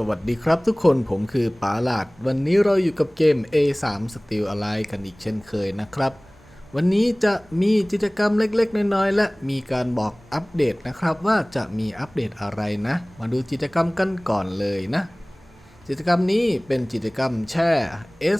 สวัสดีครับทุกคนผมคือป๋าหลาด วันนี้เราอยู่กับเกม A3 Steel Ally กันอีกเช่นเคยนะครับ วันนี้จะมีกิจกรรมเล็กๆ น้อยๆ และมีการบอกอัปเดตนะครับว่าจะมีอัปเดตอะไรนะ มาดูกิจกรรมกันก่อนเลยนะ กิจกรรมนี้เป็นกิจกรรมแช่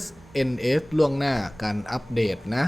SNS ล่วงหน้าการอัปเดตนะ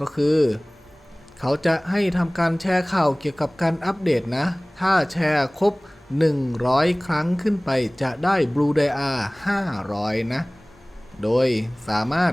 ก็คือเขาจะให้ทำการแชร์ข่าวเกี่ยวกับการอัปเดตนะ ถ้าแชร์ครบ 100 ครั้งขึ้นไปจะได้ Blue d i a 500 นะ โดยสามารถ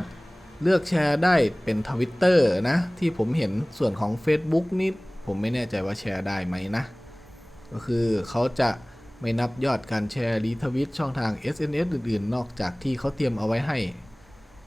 เลือกแชร์ได้เป็นทวิตเตอร์นะ ที่ผมเห็นส่วนของ Facebook นี่ผมไม่แน่ใจว่าแชร์ได้ไหมนะ ก็คือเขาจะไม่นับยอดการแชร์รีทวิตช่องทาง SNS อื่น ๆ นอกจากที่เขาเตรียมเอาไว้ให้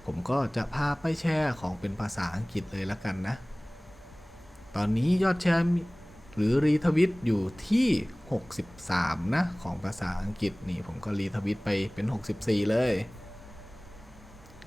ผมก็จะพาไปแชร์ของเป็นภาษาอังกฤษเลยละกันนะ ตอนนี้ยอดแชร์มี หรือรีทวิตอยู่ที่ 63 นะ ของภาษาอังกฤษนี่ผมก็รีทวิตไปเป็น 64 เลย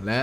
และ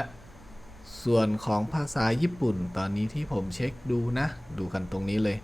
ส่วนของภาษาญี่ปุ่นตอนนี้ที่ผมเช็คดูนะ ดูกันตรงนี้เลย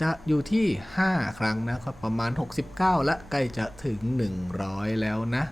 จะอยู่ที่ 5 ครั้งนะครับประมาณ 69 และใกล้จะถึง 100 แล้วนะ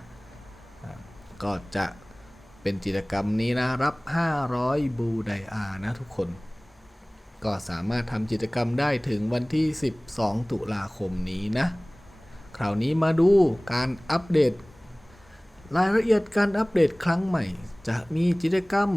ก็จะเป็นกิจกรรมนี้นะ รับ 500 บูไดอานะทุกคน ก็สามารถทำกิจกรรมได้ถึงวันที่ 12 ตุลาคมนี้นะ คราวนี้มาดูการอัปเดต รายละเอียดการอัปเดตครั้งใหม่ จะมีกิจกรรม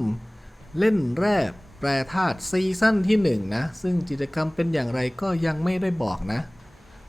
เล่นแร่แปรธาตุซีซั่นที่ 1 นะ ซึ่งกิจกรรมเป็นอย่างไรก็ยังไม่ได้บอกนะ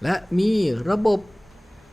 และมีระบบ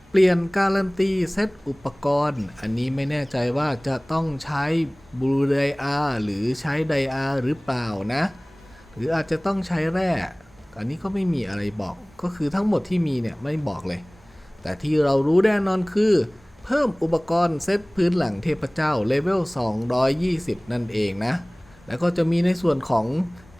เปลี่ยนการันตีเซตอุปกรณ์ อันนี้ไม่แน่ใจว่าจะต้องใช้บลูไดอาหรือใช้ไดอาหรือเปล่านะ หรืออาจจะต้องใช้แร่ อันนี้ก็ไม่มีอะไรบอก ก็คือทั้งหมดที่มีเนี่ยไม่บอกเลย แต่ที่เรารู้แน่นอนคือ เพิ่มอุปกรณ์เซตพื้นหลังเทพเจ้าเลเวล 220 นั่นเองนะ แล้วก็จะมีในส่วนของ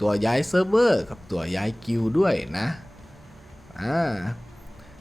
ตัวย้ายเซิร์ฟเวอร์กับตัวย้ายกิลด้วยนะอ่า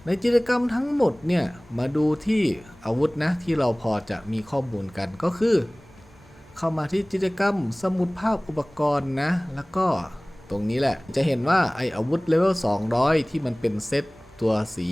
ในกิจกรรมทั้งหมดเนี่ย มาดูที่อาวุธนะ ที่เราพอจะมีข้อมูลกันก็คือ เข้ามาที่กิจกรรมสมุดภาพอุปกรณ์นะ แล้วก็ ตรงนี้แหละ จะเห็นว่าไออาวุธเลเวล200 ที่มันเป็นเซตตัวสี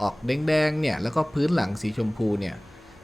ออกแดงๆเนี่ย แล้วก็พื้นหลังสีชมพูเนี่ย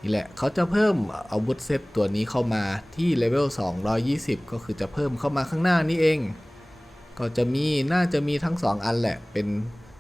นี่แหละเขาจะเพิ่มอาวุธเซตตัวนี้เข้ามาที่เลเวล220 ก็คือจะเพิ่มเข้ามาข้างหน้านี้เอง ก็จะมีน่าจะมีทั้ง 2 อันแหละ เป็น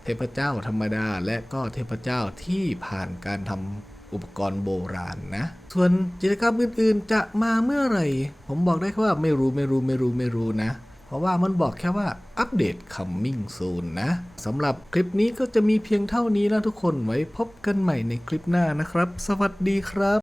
เทพเจ้าธรรมดา และก็เทพเจ้าที่ผ่านการทำอุปกรณ์โบราณนะ ส่วนกิจกรรมอื่นๆจะมาเมื่อไหร่ ผมบอกได้แค่ว่าไม่รู้ไม่รู้ไม่รู้ไม่รู้นะ เพราะว่ามันบอกแค่ว่าอัปเดต coming soon นะสำหรับคลิปนี้ก็จะมีเพียงเท่านี้แล้วทุกคนไว้พบกันใหม่ในคลิปหน้านะครับ สวัสดีครับ